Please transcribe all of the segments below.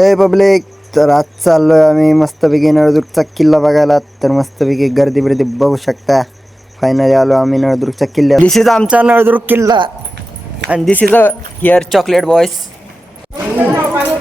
हे पब्लिक तर आज चाललोय आम्ही मस्तपैकी नळदुर्गचा किल्ला बघायला. तर मस्तपैकी गर्दी बिर्दी बघू शकता. फायनली आलो आम्ही नळदुर्गच्या किल्ला दिस इज आमचा नळदुर्ग किल्ला. आणि this is a here chocolate boys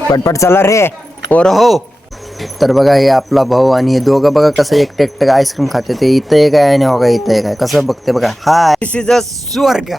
पटपट चला रे. ओर हो. तर बघा हे आपला भाऊ आणि हे दोघं बघा कसं एकटे एकटं आईस्क्रीम खाते. ते इथं एक आहे आणि हो का इथं एक आहे कसं बघते बघा. हाय दिस इज अ स्वर्ग.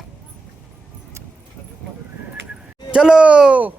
चलो.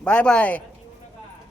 Bye bye.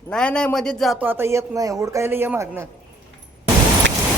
नाही नाही मध्येच जातो. आता येत नाही. हुडकायला ये मागणं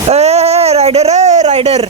ए रायडर ए रायडर.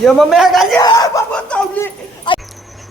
ये मम्मी हा गांजी, आ, बाबा, चावली.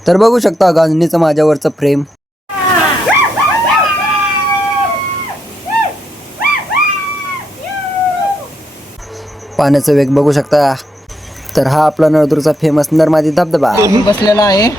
तर बघू शकता गांजणीचं माझ्यावरचं प्रेम. पाण्याचा वेग बघू शकता. तर हा आपला नळदुर्गचा फेमस नरमादी धबधबा. बसलेला आहे.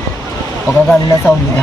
बघा गाडीला सावली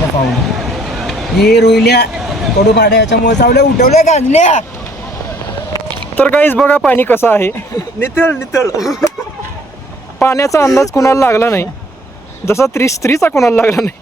सावली? हे रोईल्या कडू भाड्या याच्यामुळे सावल्या उठवल्या गांजल्या तर काहीच बघा पाणी कसं आहे. नितळ नितळ. पाण्याचा अंदाज कुणाला लागला नाही. जसा त्री स्त्रीचा कुणाला लागला नाही.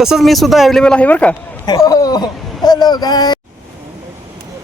तसंच मी सुद्धा अवेलेबल आहे बरं का? हॅलो काय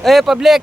ए पब्लिक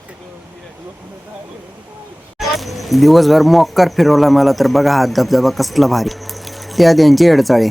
दिवसभर मोक्कर फिरवला मला तर बघा हा धबधबा कसला भारी. त्या त्यांची अडचाळे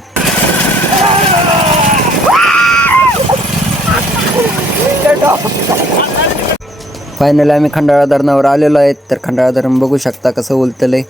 फायनली आम्ही खंडाळा धरणावर आलेलो आहे तर खंडाळा धरण बघू शकता कसं उलतलंय.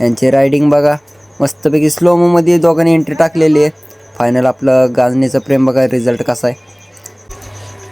यांची रायडिंग बघा मस्तपैकी स्लोमोमध्ये दोघांनी एंट्री टाकलेली आहे. फायनल आपलं गाजणीचं प्रेम बघा रिझल्ट कसा आहे.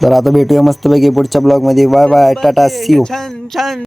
तर आता भेटूया मस्तपैकी पुढच्या ब्लॉगमध्ये. Bye bye tata see you छान छान.